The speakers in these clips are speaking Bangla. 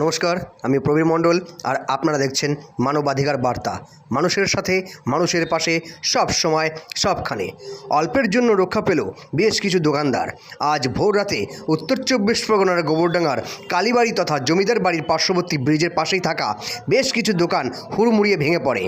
নমস্কার, আমি প্রবীর মণ্ডল আর আপনারা দেখছেন মানবাধিকার বার্তা। মানুষের সাথে, মানুষের পাশে, সব সময়, সবখানে। অল্পের জন্য রক্ষা পেল বেশ কিছু দোকানদার। আজ ভোর রাতে উত্তর চব্বিশ পরগনার গোবরডাঙ্গার কালীবাড়ি তথা জমিদার বাড়ির পার্শ্ববর্তী ব্রিজের পাশেই থাকা বেশ কিছু দোকান হুড়মুড়িয়ে ভেঙে পড়ে।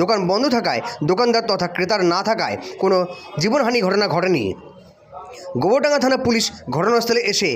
দোকান বন্ধ থাকায়, দোকানদার তথা ক্রেতার না থাকায় কোনো জীবনহানি ঘটনা ঘটেনি। গোবরডাঙ্গা থানা পুলিশ ঘটনাস্থলে এসে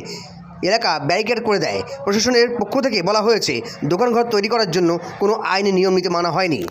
এলাকা ব্যারিকেড করে দেয়। প্রশাসনের পক্ষ থেকে বলা হয়েছে, দোকানঘর তৈরি করার জন্য কোনো আইনি নিয়ম নীতি মানা হয়নি।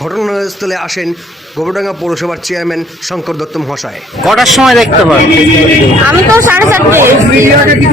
ঘটনাস্থলে আসেন গোবরডাঙ্গা পৌরসভার চেয়ারম্যান শঙ্কর দত্ত মহাশয়। কটার সময় দেখতে পান? আমি তো সাড়ে চারটে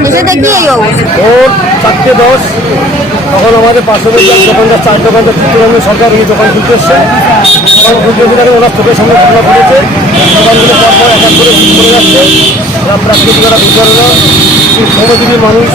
এসে দেখি এই অবস্থা। ভোর চারটে দশ। তখন আমাদের এক দোকানদার চার দোকানদার চিত্তরঞ্জন সরকার এই দোকান খুলতে এসছে। দোকান খুলতে এসে দেখেন ওনার চোখের সামনে ঘটনা ঘটেছে। দোকানগুলো পরপর এক এক করে করে যাচ্ছে। ওরা প্রাকৃতিকরা বুঝতে পারে না শ্রমজীবী মানুষ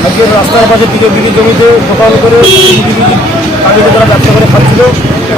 আজকে রাস্তার পাশে দিকে বিঘি জমিতে দোকান করে বিঘি কাজে তারা ব্যবসা করে খাচ্ছিল।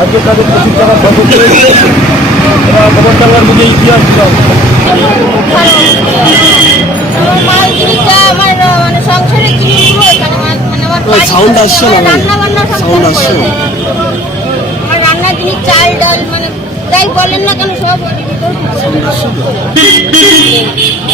আজকে তাদের প্রচুর টাকা খরচ করতে হয়েছে এরা বুঝে ইতিহাস মাল জিনিসটা আমার আহ, মানে এখানে মানে- আসছে না, করে আসছে না। আমার রান্নার জিনিস চাল ডাল মানে যাই বলেন না কেন সব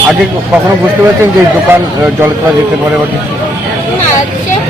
আগে কখনো বুঝতে পারছেন যে দোকান জল তোলা যেতে পারে বা কিছু?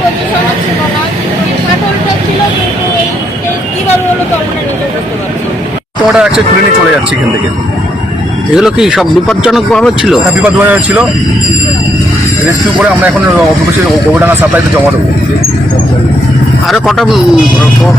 সে ছিল না কাঠলটা ছিল কিন্তু এই এই হলো তো আমরা নিজে বুঝতে পারছি তোমাটা একটা তুলে নিয়ে চলে যাচ্ছে এখান থেকে। এগুলো কি সব বিপজ্জনক ভাবে ছিল? হ্যাঁ বিপদ ছিল রেস্কিউ করে আমরা এখন অফিসে গোবরডাঙ্গা সাপ্লাইতে জমা দেবো। আরও কটা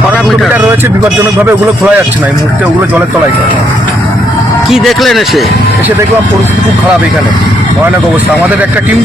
কটা মিটার রয়েছে বিপজ্জনকভাবে ওগুলো খোলা যাচ্ছে না। এই মুহূর্তে ওগুলো জলের তলায়। কি দেখলেন এসে? এসে দেখলাম পরিস্থিতি খুব খারাপ এখানে। ভয়ানক অবস্থা। আমাদের একটা টিম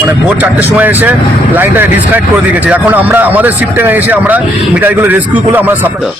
মানে ভোর চারটের সময় এসে লাইনটাকে ডিসকানেক্ট করে দিয়ে গেছে। এখন আমরা, আমাদের শিফটে এসে আমরা মিটারগুলো রেস্কিউ করলে আমরা সাপ্লাই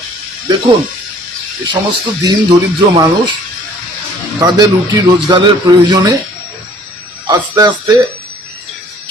দেখুন, এ সমস্ত দিন দরিদ্র মানুষ, তাদের রুটি রোজগারের প্রয়োজনে আস্তে আস্তে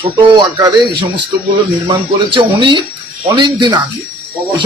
ছোট আকারে এই সমস্তগুলো নির্মাণ করেছে অনেক অনেক দিন আগে।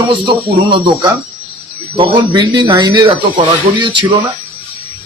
সমস্ত পুরনো দোকান, তখন বিল্ডিং আইনের এত কড়াকড়িও ছিল না।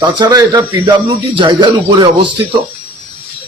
তাছাড়া এটা পিডাব্লিউটি জায়গার উপরে অবস্থিত।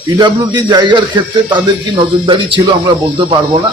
পিডাব্লিউটি জায়গার ক্ষেত্রে তাদের কি নজরদারি ছিল আমরা বলতে পারব না।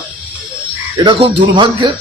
এটা খুব দুর্ভাগ্যের।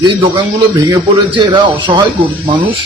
যেই দোকানগুলো ভেঙে পড়েছে, এরা অসহায় মানুষ।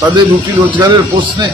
তাদের রুটি রোজগারের প্রশ্নে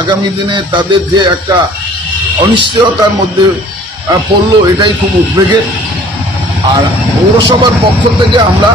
আগামী দিনে তাদের যে একটা অনিশ্চয়তার মধ্যে পড়ল, এটাই খুব উদ্বেগের। আর পৌরসভার পক্ষ থেকে আমরা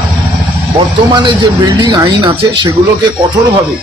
বর্তমানে যে বিল্ডিং আইন আছে, সেগুলোকে কঠোরভাবে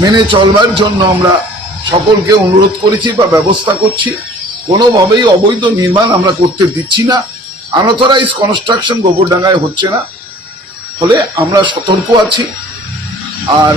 মেনে চলবার জন্য আমরা সকলকে অনুরোধ করেছি বা ব্যবস্থা করছি। কোনোভাবেই অবৈধ নির্মাণ আমরা করতে দিচ্ছি না। আনথরাইজ কনস্ট্রাকশন গোবরডাঙ্গায় হচ্ছে না। ফলে আমরা সতর্ক আছি। আর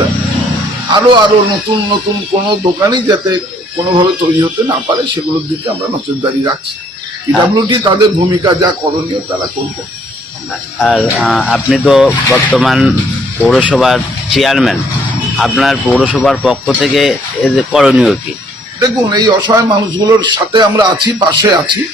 আরও আরও নতুন নতুন কোনো দোকানই যাতে কোনোভাবে তৈরি হতে না পারে, সেগুলোর দিকে আমরা নজরদারি রাখছি। পিডাব্লিউটি তাদের ভূমিকা যা করণীয় তারা করবে। আর আপনি তো বর্তমান পৌরসভার চেয়ারম্যান আপনার পৌরসভার পক্ষ থেকে করণীয় কি? দেখুন, এই অসহায় মানুষগুলোর সাথে আমরা আছি, পাশে আছি।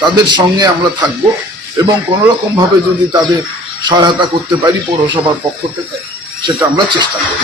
তাদের সঙ্গে আমরা থাকব এবং কোনো রকম ভাবে যদি তাদের সহায়তা করতে পারি পৌরসভার পক্ষ থেকে, সেটা আমরা চেষ্টা করব।